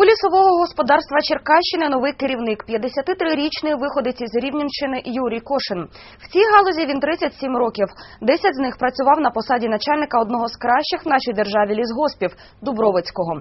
У лісового господарства Черкащини новий керівник – 53-річний виходець із Рівненщини Юрій Кошин. В цій галузі він 37 років. 10 з них працював на посаді начальника одного з кращих в нашій державі лісгоспів – Дубровицького.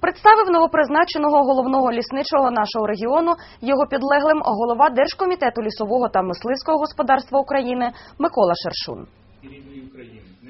Представив новопризначеного головного лісничого нашого регіону його підлеглим голова Держкомітету лісового та мисливського господарства України Микола Шершун.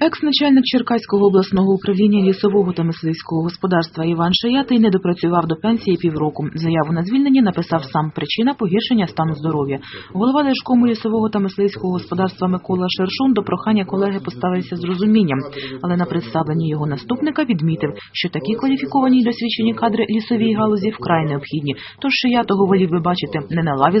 Екс-начальник Черкаського обласного управління лісового та мисливського господарства Іван Шаятий не допрацював до пенсії півроку. Заяву на звільнення написав сам. Причина погіршення стану здоров'я. Голова Держкому лісового та мисливського господарства Микола Шершун до прохання колеги поставився з розумінням, але на представленні його наступника відмітив, що такі кваліфіковані й досвідчені кадри лісовій галузі вкрай необхідні. Тож Шаятого волів би бачити не на лаві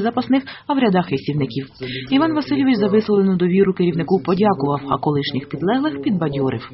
запасних, а в рядах лісівників. Іван Васильович за висловлену довіру керівнику подякував, а колишніх підлеглих підбадьорив.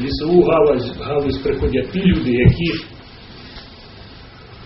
Лісову галузь, галузь приходять ті люди, які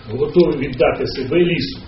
готові віддати себе лісу.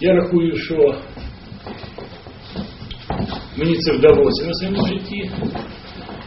Я рахую, що мені це вдалося на своєму житті.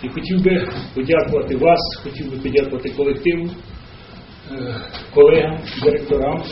І хотів би подякувати вас, хотів би подякувати колективу, е, колегам, директорам.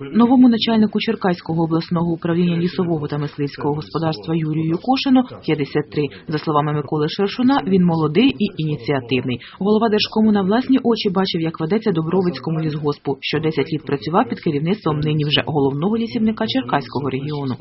Новому начальнику Черкаського обласного управління лісового та мисливського господарства Юрію Кошину 53. За словами Миколи Шершуна, він молодий і ініціативний. Голова Держкому на власні очі бачив, як ведеться Добровицькому лісгоспу, що 10 літ працював під керівництвом нині вже головного лісівника Черкаського регіону.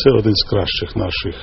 Це один з кращих наших,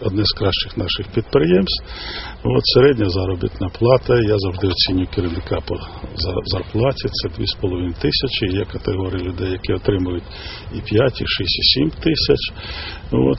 одне з кращих наших підприємств. От середня заробітна плата. Я завжди оцінюю керівника по зарплаті. Це 2,5 тисячі. Є категорії людей, які отримують і 5, і 6, і 7 тисяч. От.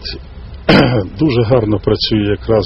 Дуже гарно працює якраз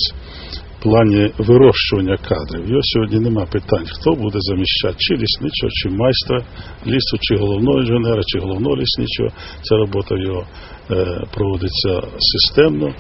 в плані вирощування кадрів. Його сьогодні нема питань, хто буде заміщати, чи лісничого, чи майстра лісу, чи головного інженера, чи головного лісничого. Ця робота його е, проводиться системно.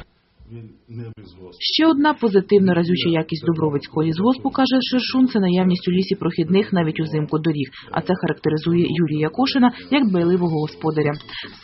Ще одна позитивна разюча якість Дубровицького лісгоспу, каже Шершун, це наявність у лісі прохідних навіть узимку доріг, а це характеризує Юрія Кошина як дбайливого господаря.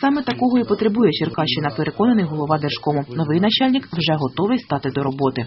Саме такого і потребує Черкащина, переконаний голова Держкому. Новий начальник вже готовий стати до роботи.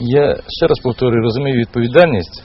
Я ще раз повторюю, розумію відповідальність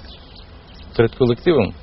перед колективом,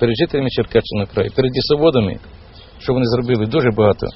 перед жителями Черкащини краю, перед лісоводами, що вони зробили дуже багато.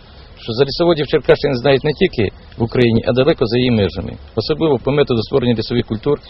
Що за лісоводів Черкащини знають не тільки в Україні, а далеко за її межами, особливо по методу створення лісових культур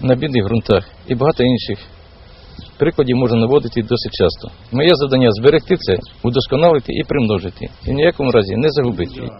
на бідних ґрунтах і багато інших прикладів можна наводити досить часто. Моє завдання зберегти це, удосконалити і примножити, і в ніякому разі не загубити. її.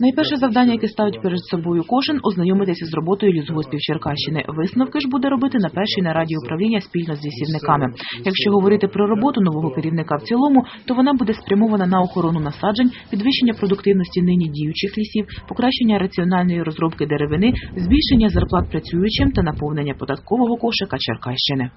Найперше завдання, яке ставить перед собою кожен, ознайомитися з роботою лісгоспів Черкащини. Висновки ж буде робити на першій нараді управління спільно з лісівниками. Якщо говорити про роботу нового керівника в цілому, то вона буде спрямована на охорону насаджень, підвищення продуктивності нині діючих лісів, покращення раціональної розробки деревини, збільшення зарплат працюючим та наповнення податкового кошика Черкащини.